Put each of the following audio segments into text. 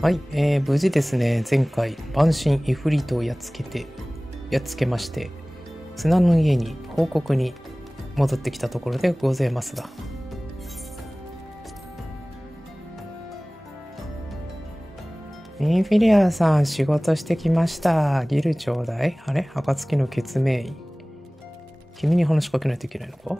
はい、えー、無事ですね、前回、万神イフリートをやっつけて、やっつけまして、綱の家に報告に戻ってきたところでございますが。インフィリアさん、仕事してきました。ギルちょうだいあれ？暁の決命医。君に話しかけないといけないのか？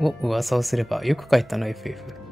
お、噂をすれば、よく帰ったな、FF。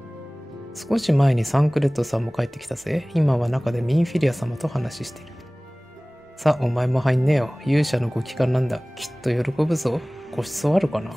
少し前にサンクレットさんも帰ってきたぜ。今は中でミンフィリア様と話している。さあ、お前も入んねえよ。勇者のご帰還なんだ。きっと喜ぶぞ。ごちそうあるかな？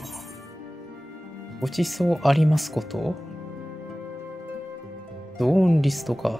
ごちそうありますこと？ドーンリストカード。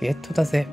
ゲットだぜ。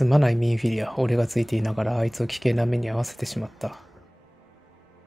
すまないミンフィリア。俺がついていながらあいつを危険な目に遭わせてしまった。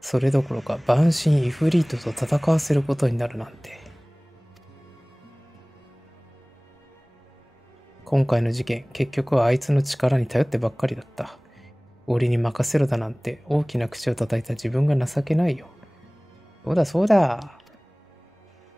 それどころか、万神イフリートと戦わせることになるなんて。今回の事件、結局はあいつの力に頼ってばっかりだった。俺に任せろだなんて大きな口を叩いた自分が情けないよ。そうだそうだ。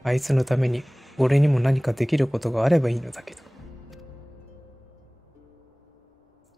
あいつのために俺にも何かできることがあればいいのだけど。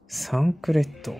サンクレット。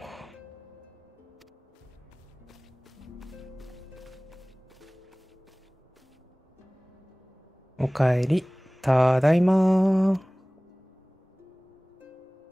おかえり。ただいま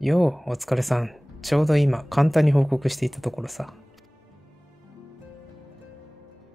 よう、お疲れさん。ちょうど今、簡単に報告していたところさ。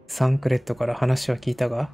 サンクレットから話は聞いたが、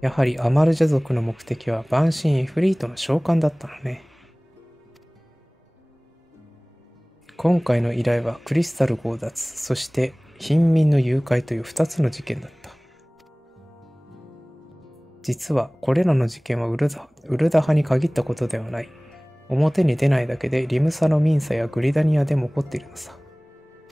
やはりアマルジャ族の目的はバンシン・フリートの召喚だったのね。今回の依頼はクリスタル強奪、そして貧民の誘拐という2つの事件だった。実はこれらの事件はウルダウルダ派に限ったことではない。表に出ないだけでリムサのミンサやグリダニアでも起こっているのさ。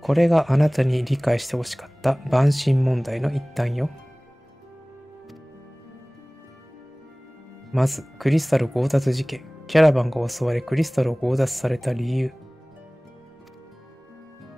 これがあなたに理解してほしかった万神問題の一端よ。まず、クリスタル強奪事件。キャラバンが襲われクリスタルを強奪された理由。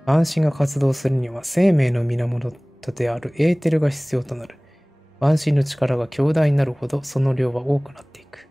万神が活動するには生命の源であるエーテルが必要となる。万神の力が強大になるほどその量は多くなっていく。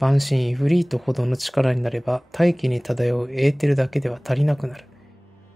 万神イフリートほどの力になれば大気に漂うエーテルだけでは足りなくなる。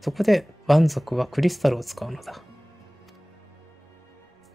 そこで万族はクリスタルを使うのだ。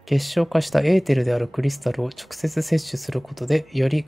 結晶化したエーテルであるクリスタルを直接摂取することでより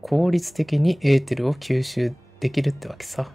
効率的にエーテルを吸収できるってわけさ。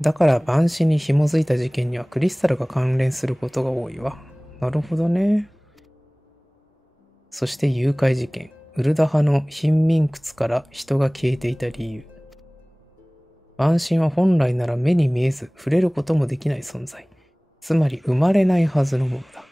だから万死に紐づいた事件にはクリスタルが関連することが多いわ。なるほどね。そして誘拐事件。ウルダ派の貧民窟から人が消えていた理由。万神は本来なら目に見えず触れることもできない存在。つまり生まれないはずのものだ。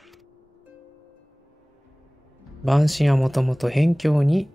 万神はもともと辺境に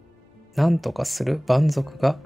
何とかする蛮族が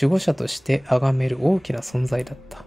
守護者として崇める大きな存在だった。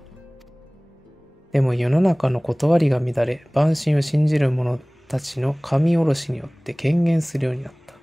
でも世の中の断りが乱れ、万神を信じる者たちの神下ろしによって権限するようになった。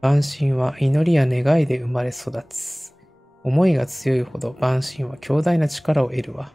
万神は祈りや願いで生まれ育つ。思いが強いほど万神は強大な力を得るわ。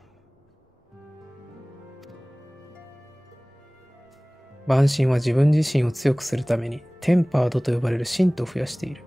万神は自分自身を強くするためにテンパードと呼ばれる信徒を増やしている。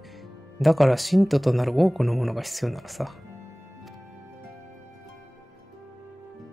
だから信徒となる多くのものが必要なのさ。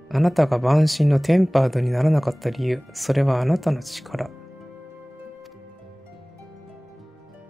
あなたが万神のテンパードにならなかった理由、それはあなたの力。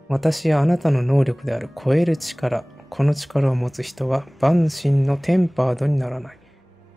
私やあなたの能力である超える力。この力を持つ人は万神のテンパードにならない。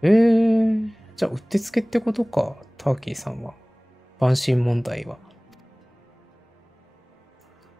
えー、じゃあうってつけってことか、ターキーさんは。万神問題は。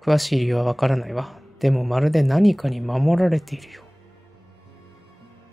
詳しい理由はわからないわ。でもまるで何かに守られているよ。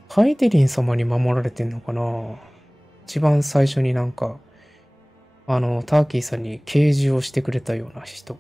ハイデリン様に守られてんのかな？一番最初になんか、あの、ターキーさんに啓示をしてくれたような人。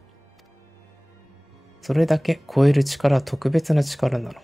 それだけ超える力は特別な力なの。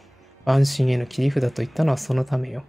安心への切り札と言ったのはそのためよ。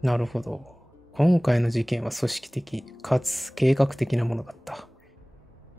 なるほど。今回の事件は組織的かつ計画的なものだった。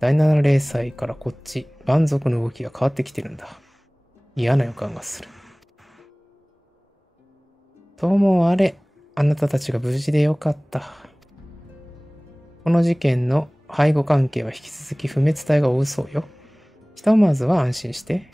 第7零歳からこっち、蛮族の動きが変わってきてるんだ。嫌な予感がする。ともあれ、あなたたちが無事でよかった。この事件の背後関係は引き続き不滅体が追うそうよ。ひとまずは安心して。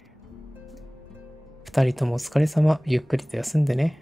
二人ともお疲れ様。ゆっくりと休んでね。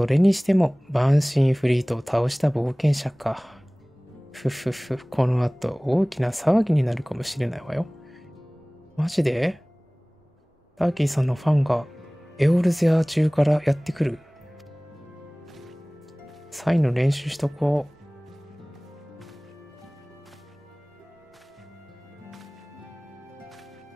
それにしても、バンシンフリートを倒した冒険者か。ふふふ、この後大きな騒ぎになるかもしれないわよ。マジで？ターキーさんのファンがエオルゼア中からやってくるサインの練習しとこ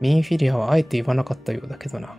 う。ミンフィリアはあえて言わなかったようだけどな。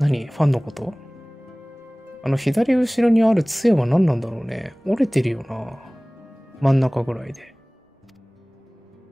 何？ファンのこと？あの左後ろにある杖は何なんだろうね。折れてるよな。真ん中ぐらいで。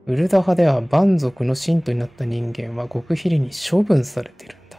ウルダ派では蛮族の信徒になった人間は極秘裏に処分されてるんだ。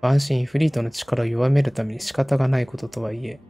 バンシンフリートの力を弱めるために仕方がないこととはいえ、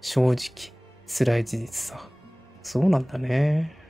正直、辛い事実さ。そうなんだね。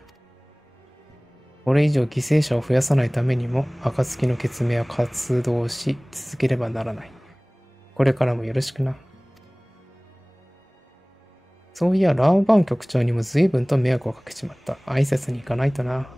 これ以上犠牲者を増やさないためにも、暁の決命は活動し続ければならない。これからもよろしくな。そういや、ラーバン局長にも随分と迷惑をかけちまった。挨拶に行かないとな。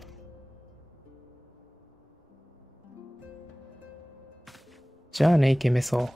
じゃあね、イケメソ。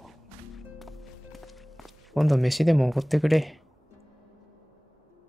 今度飯でもおごってくれ。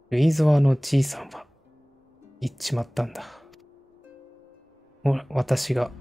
ルイゾアのじいさんは、行っちまったんだ。私が、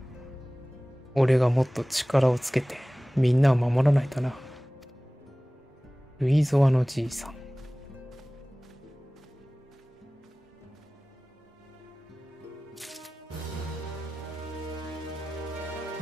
俺がもっと力をつけて、みんなを守らないとな。ルイゾアのじいさん。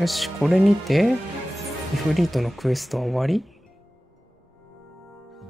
よし、これにて、イフリートのクエストは終わり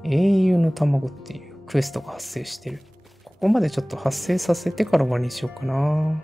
英雄の卵っていうクエストが発生してる。ここまでちょっと発生させてから終わりにしようかな。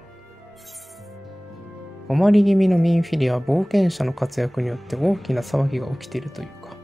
困り気味のミンフィリアは冒険者の活躍によって大きな騒ぎが起きているというか。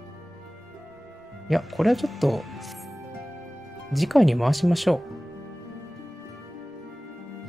いや、これはちょっと、次回に回しましょ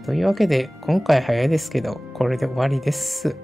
う。というわけで、今回早いですけど、これで終わりです。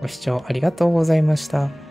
ご視聴ありがとうございました。